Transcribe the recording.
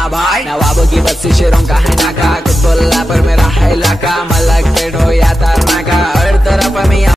ना भाई नवाबों की बस शेरों का है ना का कुछ बोला पर मेरा है लाका मलक पेड़ हो या